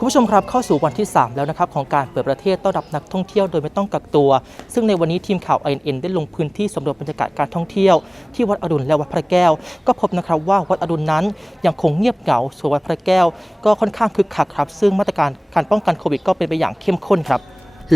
คุณผู้ชมครับเข้าสู่วันที่ 3 แล้วนะครับของการเปิดประเทศต้อนรับนักท่องเที่ยวโดยไม่ต้องกักตัว ซึ่งในวันนี้ทีมข่าว INN ได้ลงพื้นที่สำรวจบรรยากาศการท่องเที่ยว ที่วัดอรุณและวัดพระแก้ว ก็พบนะครับว่าวัดอรุณนั้นยังคงเงียบเหงาส่วนวัดพระแก้ว ก็ค่อนข้างคึกคักครับ ซึ่งมาตรการการป้องกันโควิดก็เป็นไปอย่างเข้มข้นครับ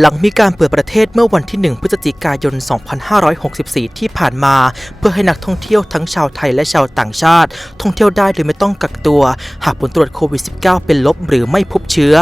หลังมีการเปิดประเทศเมื่อวันที่ 1 พฤศจิกายน 2564 ที่ผ่านมา เพื่อให้นักท่องเที่ยวทั้งชาวไทยและชาวต่างชาติ ท่องเที่ยวได้โดยไม่ต้องกักตัว หากผลตรวจโควิด -19 เป็นลบหรือไม่พบเชื้อ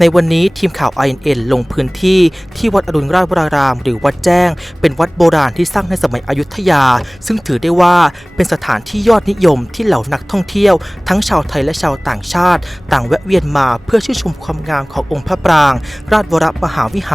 ในวันนี้ทีมข่าว INN ลงพื้นที่ที่วัดอรุณราชวราราม หรือวัดแจ้ง เป็นวัดโบราณที่สร้างในสมัยอยุธยา ซึ่งถือได้ว่าเป็นสถานที่ยอดนิยมที่เหล่านักท่องเที่ยว ทั้งชาวไทยและชาวต่างชาติ ต่างแวะเวียนมาเพื่อชื่นชมความงามขององค์พระปราง ราชวรมหาวิหาร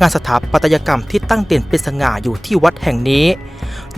งานสถาปัตยกรรมที่ตั้งเด่นเป็นสง่าอยู่ที่วัดแห่งนี้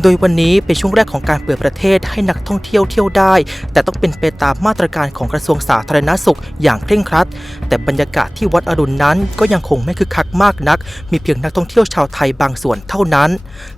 โดยวันนี้เป็นช่วงแรกของการเปิดประเทศให้นักท่องเที่ยวเที่ยวได้ แต่ต้องเป็นไปตามมาตรการของกระทรวงสาธารณสุขอย่างเคร่งครัด แต่บรรยากาศที่วัดอรุณนั้นก็ยังคงไม่คึกคักมากนัก มีเพียงนักท่องเที่ยวชาวไทยบางส่วนเท่านั้น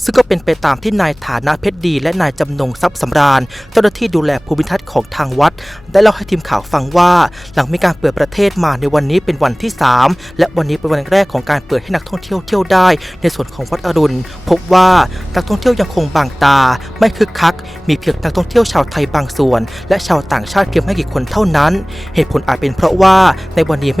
ซึ่งก็เป็นไปตามที่นายฐานะเพชรดี และนายจำนงทรัพย์สำราญ เจ้าหน้าที่ดูแลภูมิทัศน์ของทางวัด ได้เล่าให้ทีมข่าวฟังว่า หลังมีการเปิดประเทศมาในวันนี้เป็นวันที่ 3 และวันนี้เป็นวันแรกของการเปิดให้นักท่องเที่ยวเที่ยวได้ ในส่วนของวัดอรุณ พบว่านักท่องเที่ยวยังคงบางตา ไม่คึกคัก มีเพียงนักท่องเที่ยวชาวไทยบางส่วน และชาวต่างชาติเพียงไม่กี่คนเท่านั้น เหตุผลอาจเป็นเพราะว่าในวันนี้ไ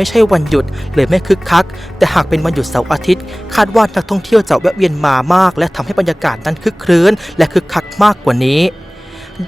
ม่ใช่วันหยุดเลยไม่คึกคัก แต่หากเป็นวันหยุดเสาร์อาทิตย์ คาดว่านักท่องเที่ยวจะแวะเวียนมามาก และทำให้บรรยากาศนั้นคึกครื้น และคึกคักมากกว่านี้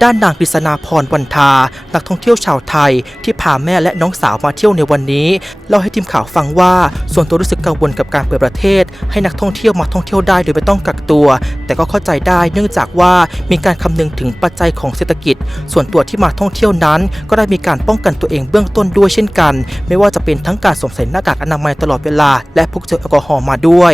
ด้านนางกฤษณาพรวันทา นักท่องเที่ยวชาวไทย ที่พาแม่และน้องสาวมาเที่ยวในวันนี้เล่าให้ทีมข่าวฟังว่า ส่วนตัวรู้สึกกังวลกับการเปิดประเทศ ให้นักท่องเที่ยวมาท่องเที่ยวได้โดยไม่ต้องกักตัว แต่ก็เข้าใจได้เนื่องจากว่ามีการคำนึงถึงปัจจัยของเศรษฐกิจ ส่วนตัวที่มาท่องเที่ยวนั้น ก็ได้มีการป้องกันตัวเองเบื้องต้นด้วยเช่นกัน ไม่ว่าจะเป็นทั้งการสวมใส่หน้ากากอนามัยตลอดเวลา และพกเจลแอลกอฮอล์มาด้วย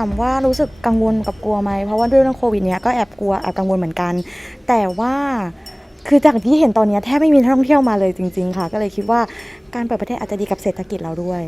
ถามว่ารู้สึกกังวลกับกลัวไหมเพราะว่าด้วยเรื่องโควิดเนี้ยก็แอบกลัวแอบกังวลเหมือนกัน แต่ว่า คือจากที่เห็นตอนนี้แทบไม่มีนักท่องเที่ยวมาเลยจริง ๆ ค่ะ ก็เลยคิดว่าการเปิดประเทศอาจจะดีกับเศรษฐกิจเราด้วย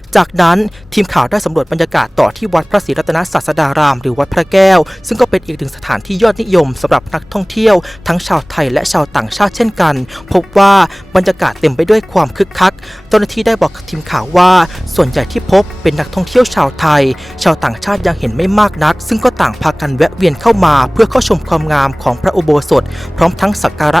จากนั้นทีมข่าวได้สำรวจบรรยากาศต่อที่วัดพระศรีรัตนศาสดาราม หรือวัดพระแก้ว ซึ่งก็เป็นอีกหนึ่งสถานที่ยอดนิยมสำหรับนักท่องเที่ยว ทั้งชาวไทยและชาวต่างชาติเช่นกัน พบว่าบรรยากาศเต็มไปด้วยความคึกคักเจ้าหน้าที่ได้บอกกับทีมข่าวว่า ส่วนใหญ่ที่พบเป็นนักท่องเที่ยวชาวไทย ชาวต่างชาติยังเห็นไม่มากนัก ซึ่งก็ต่างพากันแวะเวียนเข้ามา เพื่อเข้าชมความงามของพระอุโบสถ พร้อมทั้งสักการะ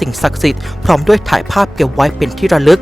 สิ่งศักดิ์สิทธิ์พร้อมด้วยถ่ายภาพเก็บไว้เป็นที่ระลึก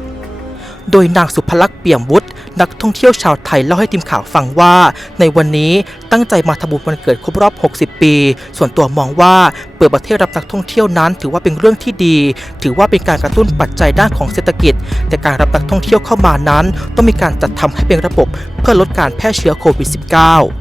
โดยนางสุภลักษณ์เปี่ยมวุฒินักท่องเที่ยวชาวไทยเล่าให้ทีมข่าวฟังว่า ในวันนี้ตั้งใจมาทำบุญวันเกิดครบรอบ 60 ปี ส่วนตัวมองว่าเปิดประเทศรับนักท่องเที่ยวนั้น ถือว่าเป็นเรื่องที่ดี ถือว่าเป็นการกระตุ้นปัจจัยด้านของเศรษฐกิจ แต่การรับนักท่องเที่ยวเข้ามานั้น ต้องมีการจัดทำให้เป็นระบบ เพื่อลดการแพร่เชื้อโควิด -19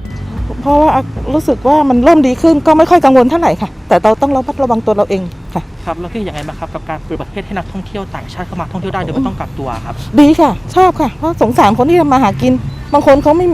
เพราะว่ารู้สึกว่ามันเริ่มดีขึ้นก็ไม่ค่อยกังวลเท่าไหร่ค่ะ แต่เราต้องระมัดระวังตัวเราเองค่ะครับแล้วพี่อย่างไรบ้างครับกับการเปิดประเทศให้นักท่องเที่ยวต่างชาติเข้ามาท่องเที่ยวได้โดยไม่ต้องกักตัวครับ ดีค่ะ ชอบค่ะเพราะสงสารคนที่ทำมาหากิน บางคนเขาไม่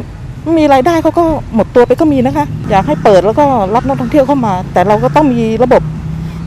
ไม่มีรายได้เขาก็หมดตัวไปก็มีนะคะ อยากให้เปิดแล้วก็รับนักท่องเที่ยวเข้ามา แต่เราก็ต้องมีระบบ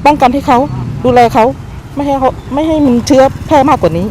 ป้องกันให้เขาดูแลเขาไม่ให้เขาไม่ให้มันเชื้อแพร่มากกว่านี้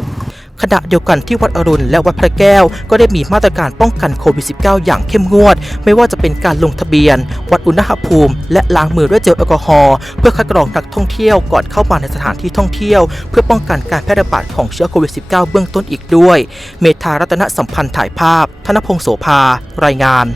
ขณะเดียวกันที่วัดอรุณและวัดพระแก้ว ก็ได้มีมาตรการป้องกันโควิด -19 อย่างเข้มงวด ไม่ว่าจะเป็นการลงทะเบียน วัดอุณหภูมิ และล้างมือด้วยเจลแอลกอฮอล์เพื่อคัดกรองนักท่องเที่ยวก่อนเข้ามาในสถานที่ท่องเที่ยว เพื่อป้องกันการแพร่ระบาดของเชื้อโควิด -19 เบื้องต้นอีกด้วย เมธารัตนสัมพันธ์ถ่ายภาพ ธนพงศ์โสภารายงาน